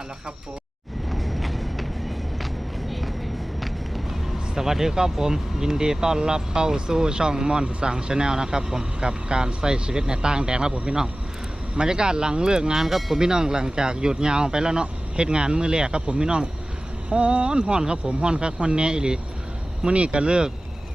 มาแล้วครับผมสวัสดีครับผม ยินดีต้อนรับเข้าสู่ช่องมอนสั่งชาแนลนะครับผมกับการใช้ชีวิตในต่างแดนครับผมพี่น้องบรรยากาศหลังเลิกงานครับผมพี่น้องหลังจากหยุดยาวไปแล้วเนาะเฮ็ดงานมื้อแรกครับผมพี่น้องฮ้อนฮ้อนครับผมฮ้อนครับฮ้อนแน่อีหลีมื้อนี้ก็เลิก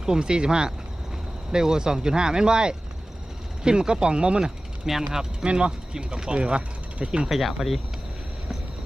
ทุ่ม45ได้โอ2.5แม่นบ่ไอ้ทิมกระป๋องบ่มื้อน่ะแมนครับแม่นบ่ทิมกระป๋องเออวะไปทิมขยะพอดี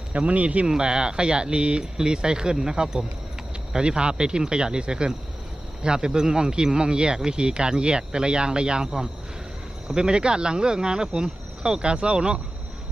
เดี๋ยวมื้อนี้ทิมแบบขยะรีรีไซเคิลนะครับ ผมเดี๋ยวที่พาไปทิมขยะรีไซเคิลพาไปเบิ้งหมองทิมหมองแยกวิธีการแยกแต่ละอย่างละอย่างพร้อม ก็เป็นบรรยากาศหลังเลิกงานแล้วผม เข้ากาเศร้าเนาะ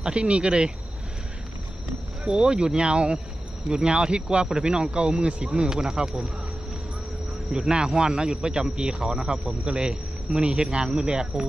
อาทิตย์นี้ก็เลยโอ้หยุดยาวหยุดยาวอาทิตย์กว่าพี่น้องเก้ามือสิบมือพุ่นนะครับ ผมหยุดหน้าห้อนนะหยุดประจำปีเขานะครับ ผมก็เลยมื้อนี้เฮ็ดงานมื้อแรกโอ้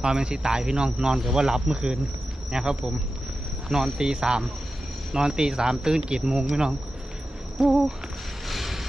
พาเป็นสิตายพี่น้องนอนกับว่าหลับเมื่อคืนนะครับ ผมนอนตีสาม นอนตีสามตื่นกี่โมงพี่น้องโอ้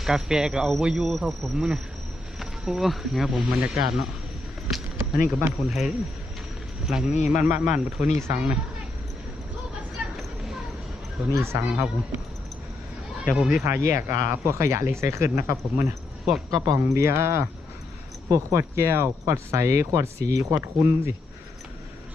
กาแฟก็เอาไว้อยู่ครับผมมื้อนี่โอ้เนี่ยผมบรรยากาศเนาะอันนี้กับบ้านคนไทยหลังนี้บ้านบ้านบ้านโทนี่สังเนี่ยโทนี่สังครับผมเดี๋ยวผมที่พาแยกอ่าพวกขยะรีไซเคิลนะครับ ผมมันพวกกระป๋องเบียร์พวกขวดแก้วขวดใสขวดสีขวดคุณสิ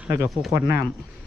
แล้วก็พวกขวดน้ำ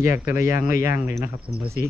แยกแต่ละอย่างละย่างเลยนะครับ ผมดูสิ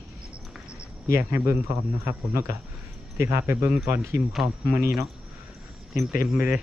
แยกให้เบิ้งพร้อมนะครับ ผมแล้วก็ที่พาไปเบิ้งตอนทิมพร้อมมื่อนี้เนาะเต็มเต็มๆไปเลย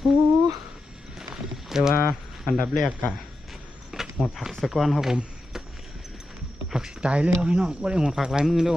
โอ้แต่ว่าอันดับแรกกะหมดผักสะก้อนครับผม ผักสิตายแล้วพี่น้องว่าได้หมดผักหลายมือแล้ว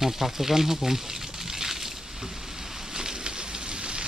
หมดผักสะก้อนครับผม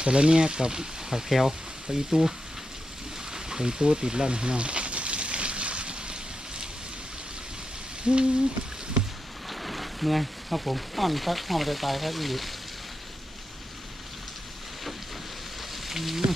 แต่ละเนี่ยกับผักแถวกับอีตู้ถึงตู้ติดแล้วนะพี่น้องอืม เมื่อยครับผมอ่อนสักหอมจะตายครับอีก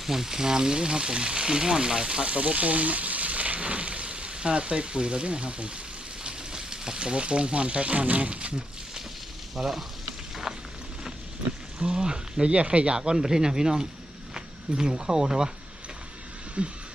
หุ่นงามนี้ครับผมมันห่อนหลายผักกระบอกโปงถ้าใส่ปุ๋ยแล้วด้วยนะครับผมผักกระบอกโปงห่อนแพ็คห่อนนี่พอแล้วโอ้ยเดี๋ยวแยกขยะก้อนประเทศนะพี่น้องหิวเข้าใช่ปะ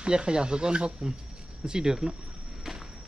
แยกขยะสักก้อนครับผมมันสิเดือกเนาะ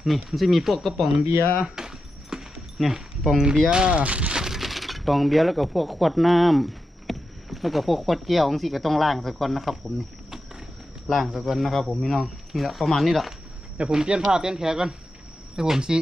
นี่มันจะมีพวกกระป๋องเบียร์เนี่ยกระป๋องเบียร์ป๋องเบียร์แล้วก็พวกขวดน้ำแล้วก็พวกขวดแก้วของสิก็ต้องล้างสักก้อนนะครับ ผมนี่ล้างสักก้อนนะครับ ผมพี่น้องนี่แหละประมาณนี้แหละเดี๋ยวผมเปลี่ยนผ้าเปลี่ยนแผลก่อนเดี๋ยวผมสิ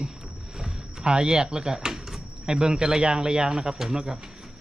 พาแยกแล้วก็ให้เบิ่งแต่ละย่างละย่างนะครับ ผมแล้วก็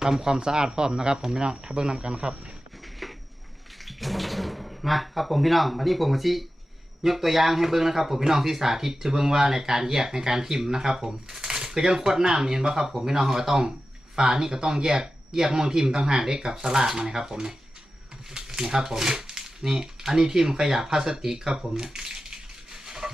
ทำความสะอาดพร้อมนะครับ ผมพี่น้องถ้าเบิ่งนำกันครับมาครับผมพี่น้องวันนี้ผมก็สิ ยกตัวอย่างให้เบิ่งนะครับ ผมพี่น้องที่สาธิตจะเบิ่งว่าในการแยกในการทิมนะครับ ผมคือยังขวดน้ำนี่เห็นป่ะครับ ผมพี่น้องเขาก็ต้องฝานี่ก็ต้องแยกแยกมองทิมต้องห่างได้กับสลากมานะครับ ผมนี่นี่ครับ ผมนี่ อันนี้ทิมขยะพลาสติกครับผมเนี่ย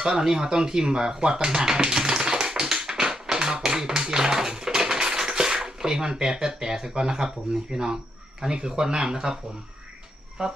ตอนนี้เขาต้องทิมแบบขวดต่างหากนะครับผมนี่เพิ่งเตรียมครับผมนี่มันแปะแปะแตะสักก่อนนะครับ ผมนี่พี่น้อง อันนี้คือขวดน้ำนะครับ ผมครับ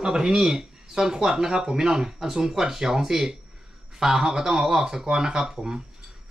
เอาไปที่นี่ ส่วนขวดนะครับ ผมพี่น้องอันซุ้มขวดเขียวของสิฝาเขาก็ต้องเอาออกสะก่อนนะครับ ผม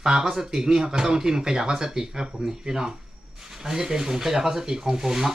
ฝาพลาสติกนี่เขาก็ต้องทิ่มขยะพลาสติกครับ ผมนี่พี่น้องอันนี้จะเป็นถุงขยะพลาสติกของผมอะ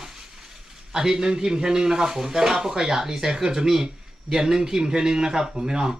อาทิตย์หนึ่งทิ่มเท่านึงนะครับ ผมแต่ว่าพวกขยะรีไซเคิลซุ้มนี่เดือนหนึ่งทิ่มเท่านึงนะครับ ผมพี่น้อง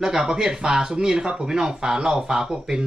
แล้วก็ประเภทฝาซุ้มนี่นะครับ ผมพี่น้องฝาเหล้าฝาพวกเป็น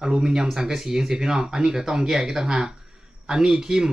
อลูมิเนียมสังกะสีอย่างสิพี่น้อง อันนี้ก็ต้องแยกกันต่างหากอันนี้ทิ่ม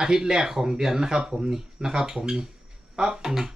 อาทิตย์แรกของเดือนนะครับ ผมนี่นะครับ ผมนี่ปั๊บนี่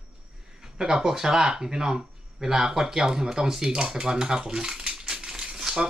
แล้วก็พวกฉลากนี่พี่น้อง เวลาขวดแก้วถึงก็ต้องซีกออกซะก่อนนะครับ ผมนะปั๊บ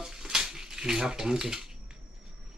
นี่ครับ ผมสิ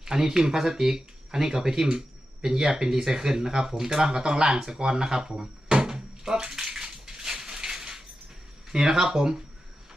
อันนี้ทิมพลาสติก อันนี้ก็ไปทิมเป็นแยกเป็นรีไซเคิลนะครับ ผมแต่ว่าก็ต้องล้างซะก่อนนะครับ ผมปั๊บนี่นะครับ ผม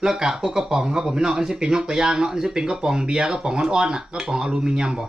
แล้วก็พวกกระป๋องครับผมพี่น้องอันนี้เป็นยกตัวอย่างเนาะอันนี้เป็นกระป๋องเบียร์กระป๋องอ่อนๆอะกระป๋องอลูมิเนียมบ่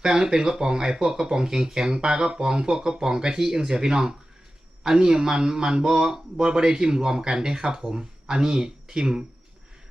แป้งนี่เป็นกระป๋องไอ้พวกกระป๋องแข็งๆปลากระป๋องพวกกระป๋องกะทิเองเสียพี่น้อง อันนี้มันมันบ่บ่บ่ได้ทิมรวมกันได้ครับผม อันนี้ทิม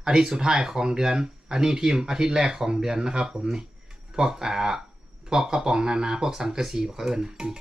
อาทิตย์สุดท้ายของเดือน อันนี้ทิมอาทิตย์แรกของเดือนนะครับ ผมนี่ พวกอ่าพวกกระป๋องนานา พวกสังกะสีบอกเขาเอิญน,นี่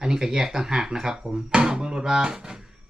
อันนี้ก็แยกต่างหากนะครับ ผมพี่น้องเบิ่งรถว่า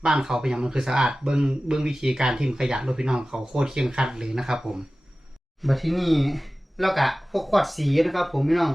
บ้านเขาเป็นอย่างมันคือสะอาด เบิ่งเบิ่งวิธีการทิมขยะรถพี่น้องเขาโคตรเคียงคัดเลยนะครับ ผมบัดที่นี่แล้วก็พวกขวดสีนะครับ ผมพี่น้อง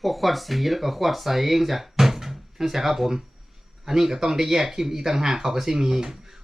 พวกขวดสีแล้วก็ขวดใสเองจ้ะทั้งเสียครับผม อันนี้ก็ต้องได้แยกทิมอีกต่างหากเขาก็สิมี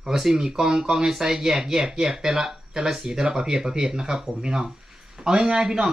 เขาก็สิมีกล้องกล้องให้ใส่แยกแยกแยกแต่ละแต่ละสีแต่ละประเภทประเภทนะครับ ผมพี่น้อง เอาง่ายๆพี่น้อง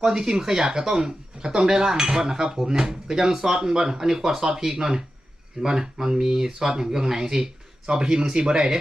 ก่อนที่ทิมขยะก็ต้องก็ต้องได้ล่างก่อนนะครับ ผมเนี่ยก็ยังซอสบ่นอันนี้ขวดซอสพริกเนาะเนี่ยเห็นบ่เนี่ยมันมีซอสอย่างอยู่ข้างในสิซอสไปทิมมึงสิบ่ได้เด้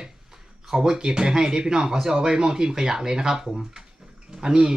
เขาบ่เก็บไปให้เด้พี่น้องเขาจะเอาไว้มองทิมขยะเลยนะครับ ผม อันนี้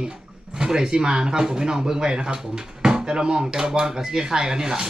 ผู้ใดสิมานะครับ ผมพี่น้องเบิ่งไว้นะครับ ผม แต่ละมองแต่ละบอลก็คล้ายๆกันนี่แหละ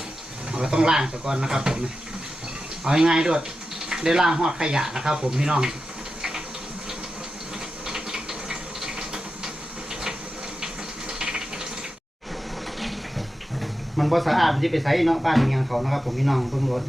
มันก็ต้องล่างซะก่อนนะครับ ผม เอาง่ายๆด้วยได้ล่างหอดขยะนะครับ ผมพี่น้องมันบ่สะอาดมันสิไปใส่เนาะบ้านเมียงเขานะครับ ผมพี่น้องเบิ่งรถ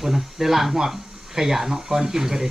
คนนะได้ล้างหอดขยะเนาะก่อนกินก็ได้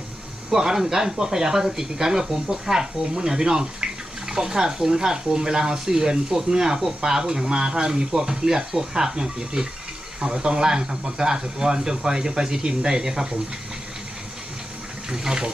พวกอันนั้นคือกันพวกขยะพลาสติกกันกับผมพวกคาดโฟมพวกเนี่ยพี่น้องพวกคาดโฟมคาดโฟมเวลาเราซื้อกันพวกเนื้อพวกปลาพวกอย่างมา ถ้ามีพวกเลือดพวกคราบอย่างเสียสิ เราก็ต้องล้างทำความสะอาดสักก่อนจนค่อยจนไปสิทิมได้เลยครับผมนี่ครับผม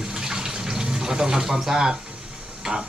เราก็ต้องทำความสะอาดครับ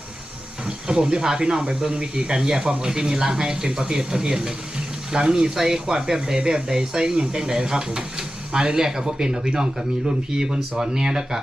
ครับผมที่พาพี่น้องไปเบิ้งวิธีการแยกความเอาที่มีล้างให้เป็นประเภทประเภทเลยล้างนี่ใส่ขวดแบบใดแบบใดใส่อหย่างแจ้งใดครับผมมาแรกๆกับพวเป็นเราพี่น้องก็มีรุ่นพี่เพิ่นสอนแหน่แล้วก็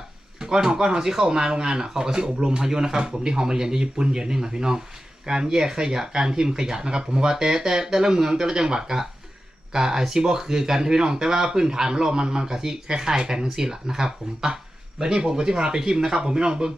ก้อนของก้อนของที่เข้ามาโรงงานอะเขาก็สิอบรมพายุนะครับ ผมที่เขามาเรียนที่ญี่ปุ่นเดือนหนึงอะพี่น้อง การแยกขยะการทิมขยะนะครับ ผมว่าแต่แต่แต่ละเมืองแต่ละจังหวัดก็ ก็อาจสิบ่คือกันพี่น้องแต่ว่าพื้นฐานมันรอบมันมันก็ที่คล้ายๆกันจังซี่ล่ะนะครับ ผมปะบัดนี้ผมก็สิพาไปทิมนะครับ ผมพี่น้องเบิ่ง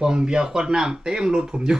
ปองเบียร์ขวดน้ำเต็มรถผมอยู่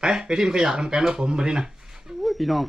ไปไปทิมขยะทำกันแล้วผมบัดนี้นะพี่น้อง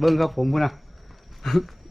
เบิ่งครับผมพุ่นนะ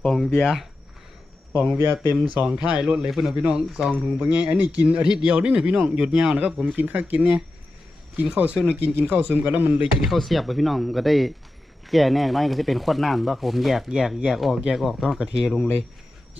ปองเบียร์ปองเบียร์เต็มสองท้ายรถเลยพุ่นนะพี่น้องสองถุงบางแง่อันนี้กินอาทิตย์เดียวนี่น่ะพี่น้องหยุดยาวนะครับ ผมกินข้าวกินเนี่ยกินข้าวซึมกินกินข้าวซึมกันแล้วมันเลยกินข้าวเสียบไปพี่น้องก็ได้ แก่แน่น้อยก็จะเป็นขวดน้ำว่าผมแยกแยกแยกออกแยกออกแล้วก็เทลงเลย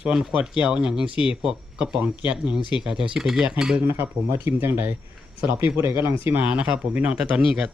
ส่วนขวดแก้วอย่างยังซี่ พวกกระป๋องแก๊สอย่างยังซี่ก็เดี๋ยวสิไปแยกให้เบิ้งนะครับ ผมว่าทิมจังใดสำหรับที่ผู้ใดกำลังสิมานะครับ ผมพี่น้องแต่ตอนนี้ก็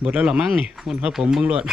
หมดแล้วหรอมั้งนี่คุณครับผมเบิ้งรวด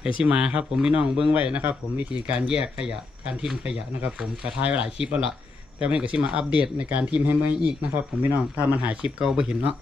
ไปสิมาครับ ผมพี่น้องเบิ้งไว้นะครับ ผมวิธีการแยกขยะการทิมขยะนะครับ ผมกระทายไว้หลายคลิปแล้วล่ะแต่วันนี้ก็สิมาอัปเดตในการทิมให้เมื่ออีกนะครับ ผมพี่น้องถ้ามันหายคลิปเก่าไปเห็นเนาะ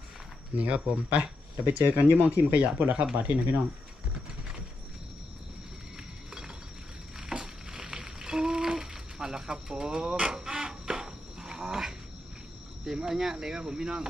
นี่ครับผมไปเดี๋ยวไปเจอกันยุ่มองทีมขยะพุ่นละครับบาทที่นะพี่น้องมา แล้วครับผมอ่าเต็มอันเนี้ยเลยครับผมพี่น้อง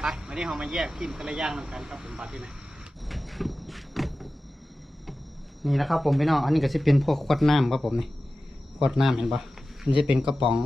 ไปวันนี้เรามาแยกทีมกระย่างนำกันครับผมบาทที่นะนี่นะครับผมพี่น้องอันนี้ก็จะเป็นพวกขวดน้ำครับผมนี่ขวดน้ำเห็นปะมันจะเป็นกระป๋อง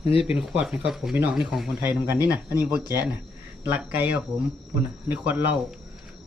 อันนี้เป็นขวดนะครับผมพี่น้องนี่ของคนไทยนำกันนี่นะอันนี้พวกแก๊สนะลักไก่ครับผมพุ่นนะอันนี่ขวดเหล้า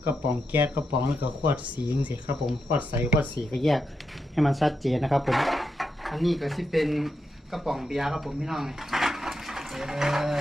กระป๋องแก๊สกระป๋องแล้วก็ขวดสีจังสิครับผมขวดใสขวดสีก็แยก ให้มันชัดเจนนะครับผม อันนี้ก็ที่เป็นกระป๋องเบียร์ครับผมพี่น้องเออ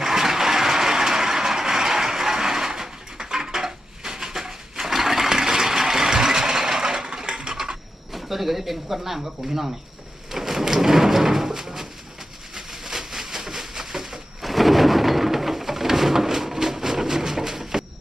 ตัวนี้ก็จะเป็นขวดน้ำครับผมพี่น้องนี่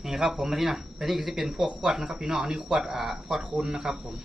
นี่ครับผมอันนี้นะ อันนี้ก็จะเป็นพวกขวดนะครับ พี่น้องอันนี้ขวดอ่าขวดคุณนะครับ ผม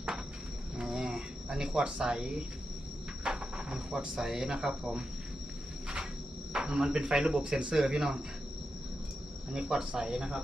นี่อันนี้ขวดใสอันนี้ขวดใสนะครับ ผม มันเป็นไฟระบบเซ็นเซอร์พี่น้อง อันนี้ขวดใสนะครับ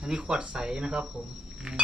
อันนี้ขวดใสนะครับ ผมนี่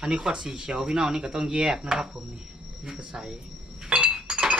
อันนี้ขวดสีเขียวพี่น้องนี่ก็ต้องแยกนะครับ ผมนี่นี่ก็ใส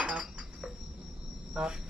ครับครับ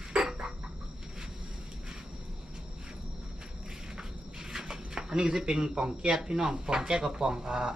อันนี้ก็จะเป็นป่องแก๊สพี่น้องป่องแก๊สกับป่องอ่า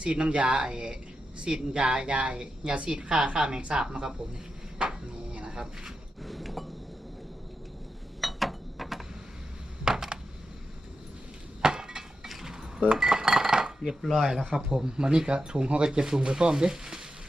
ซีดน้ำยาไอ้ซีดยายาไอ้ยาซีดฆ่าฆ่าแมงสาบนะครับผมนี่นะครับปึ๊บเรียบร้อยแล้วครับ ผมวันนี้ก็ถุงเขาก็เก็บถุงไปพร้อมเด้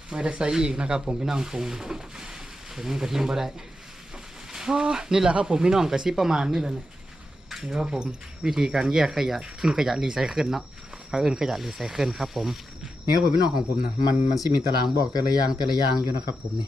ไม่ได้ใส่อีกนะครับ ผมพี่น้องถุงถุงนี้ก็ทิ้งไปได้นี่แหละครับผมพี่น้องกระซิบประมาณนี้เลยเนี่ย นี่ครับผมวิธีการแยกขยะทิ้งขยะรีไซเคิลเนาะเขาเอิ้นขยะรีไซเคิลครับผมนี่ครับผมพี่น้องของผมนะมันมันสิมีตารางบอกแต่ละอย่างแต่ละอย่างอยู่นะครับ ผมนี่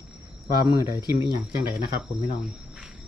ว่ามือใดที่มีอย่างจังใดนะครับ ผมพี่น้อง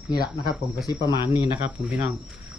นี่แหละนะครับ ผมกระซิบประมาณนี้นะครับ ผมพี่น้อง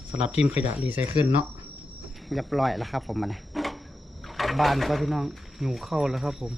สำหรับทีมขยะรีไซเคิลเนาะเรียบร้อยแล้วครับ ผมมันนะกลับบ้านก็พี่น้องหิวข้าวแล้วครับผม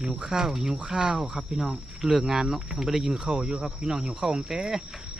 หิวข้าวหิวข้าวครับพี่น้องเลิกงานเนาะยังไม่ได้ยินข้าวอยู่ครับ พี่น้องหิวข้าวตั้งแต่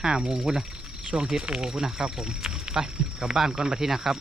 ห้าโมงพุ่นนะช่วงเฮดโอพุ่นนะครับผมไปกลับบ้านก่อนบัดทีนะครับ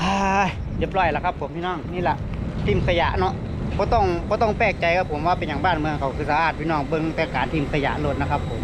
ฮ่ารียบร้อยแล้วครับผมพี่น้องนี่แหละทีมขยะเนาะก็ต้องก็ต้องแปลกใจครับผมว่าเป็นอย่างบ้านเมืองเขาคือสะอาดพี่น้องเบิ่งแต่การทีมขยะรถนะครับผม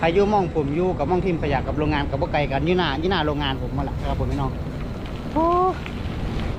พายุมองผมอยู่กับมองทีมขยะกับโรงงานกับบ่ไกลกันยู่หน้ายู่หน้าโรงงานผมมาละครับผมพี่น้องโอ้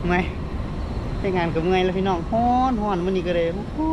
เมื่อยไปงานกับเมื่อยแล้วพี่น้องฮ้อนฮ้อนมันนี่ก็เลยโอ้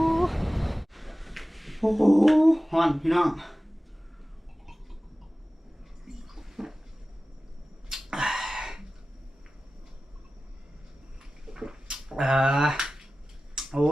โอ้โหฮ้อนพี่น้องอ่าโอ้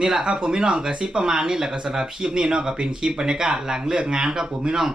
นี่แหละครับผมพี่น้องกับซิปประมาณนี้แหละก็สำหรับคลิปนี้เนาะก็เป็นคลิปบรรยากาศหลังเลิกงานครับผมพี่น้อง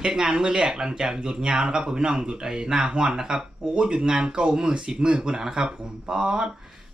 เฮ็ดงานมื้อแรกหลังจากหยุดยาวนะครับผมพี่น้องหยุดไอ้หน้าห้อนนะครับโอ้หยุดงานเก้ามือสิบมือคุณนะครับ ผมป๊อด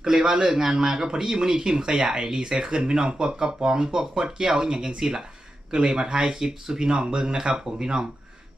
ก็เลยว่าเลิกงานมาก็พอดีมื้อนี้ทีมขยะไอ้รีไซเคิลพี่น้องพวกกระป๋องพวกขวดแก้วอหย่างจังซี่ล่ะ ก็เลยมาถ่ายคลิปสู่พี่น้องเบิ่งนะครับ ผมพี่น้อง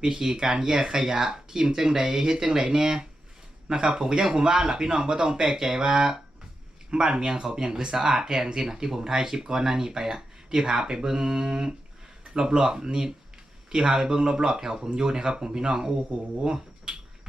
วิธีการแยกขยะทีมจังใดเฮ็ดจังใดแน่นะครับ ผมก็ยังผมว่าหลักพี่น้องก็ต้องแปลกใจว่าบ้านเมียงเขาเป็นอย่างคือสะอาดแท้งสินะที่ผมถ่ายคลิปก่อนหน้านี้ไปอะที่พาไปเบิ้งรอบๆนี่ที่พาไปเบิ้งรอบๆแถวผมอยู่นะครับ ผมพี่น้องโอ้โห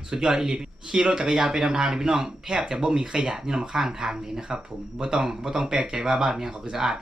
สุดยอดอีหลีขี่รถจักรยานไปนำทางเลยพี่น้องแทบจะบ่มีขยะนี่นำข้างทางเลยนะครับผมบ่ต้องบ่ต้องแปลกใจว่าบ้านเมียงเขาคือสะอาด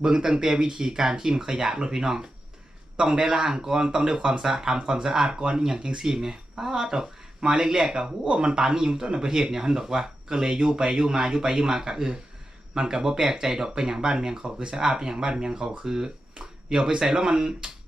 เบิ้งตั้งแต่วิธีการทิ่มขยะรถพี่น้อง ต้องได้ล้างก่อนต้องได้ความสะอาดทำความสะอาดก่อนอีกอย่างจังซี่แหมป้าดอกมาแรกๆก็โอ้มันปานนี้อยู่ตัวในประเทศเนี่ยฮันดอกว่าก็เลยยู่ไปยู่มายู่ไปยู่มาก็เออมันก็บ่แปลกใจดอกเป็นอย่างบ้านเมียงเขาคือสะอาดเป็นอย่างบ้านเมียงเขาคือ เดี๋ยวไปใส่แล้วมัน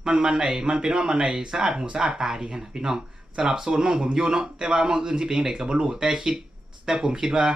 มันมันไอมันเป็นว่ามันไอสะอาดหูสะอาดตาดีขนาดพี่น้องสำหรับโซนมองผมอยู่เนาะแต่ว่ามองอื่นที่เป็นยังไงก็บ่รู้แต่คิด แต่ผมคิดว่า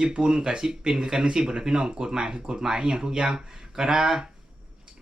ญี่ปุ่นกับสิปเป็นคือกันนึงสิบ่ล่ะพี่น้องกฎหมายคือกฎหมายอย่างทุกอย่างก็ถ้า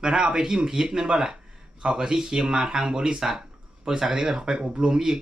ก็ถ้าเอาไปทิ่มพิษแม่นบ่ล่ะเขาก็ที่เคลมมาทางบริษัท บริษัทก็จะเอาไปอบรมอีก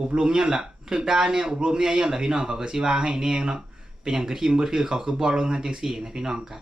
อบรมเนี่ยแหละถึกได้เนี่ยอบรมเนี่ยเนี่ยแหละพี่น้องเขาก็สิว่าให้แน่เนาะเป็นอย่างกระทิมบ่ถือเขาคือบ่ลงทันจังซี่นะพี่น้องก็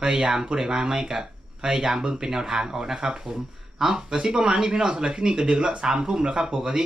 พยายามผู้ใดมาไม่ก็พยายามเบิ่งเป็นแนวทางเอานะครับ ผม เอาก็สิประมาณนี้พี่น้องสำหรับคลิปนี้ก็ดึกแล้ว3ทุ่มแล้วครับผมก็สิ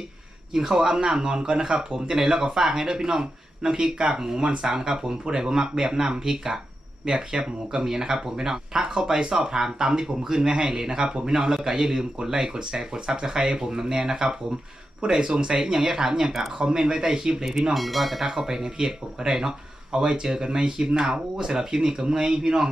กินข้าวอาน้ำนอนก่อนนะครับ ผมจังไดแล้วก็ฝากให้ด้วยพี่น้องน้ำพริกกากหมูมันสังนะครับผมผู้ใดบ่มักแบบน้ำพริกกากแบบแคบหมูก็มีนะครับผมพี่น้องทักเข้าไปสอบถามตามที่ผมขึ้นไว้ให้เลยนะครับผมพี่น้องแล้วก็อย่าลืมกดไลค์กดแชร์กด Subscribe ให้ผมนำแน่นะครับผมผู้ใดสงสัยอย่างอยากถามอย่างก็คอมเมนต์ไว้ใต้คลิปเลยพี่น้องหรือว่าจะทักเข้าไปในเพจผมก็ได้เนาะเอาไว้เจอกันในคลิปหน้าโอ้สำหรับคลิปนี้ก็เมื่อยพี่น้อง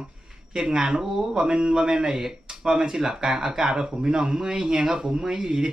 เฮ็ดงานโอ้ว่ามันว่ามันไอ้ ว่ามันสิหลับกลางอากาศครับผมพี่น้องเมื่อยแหงครับผมเมื่อยอีหลีดิ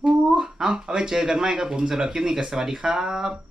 โอ้เอาเอาไว้เจอกันใหม่ครับผมสำหรับคลิปนี้ก็สวัสดีครับ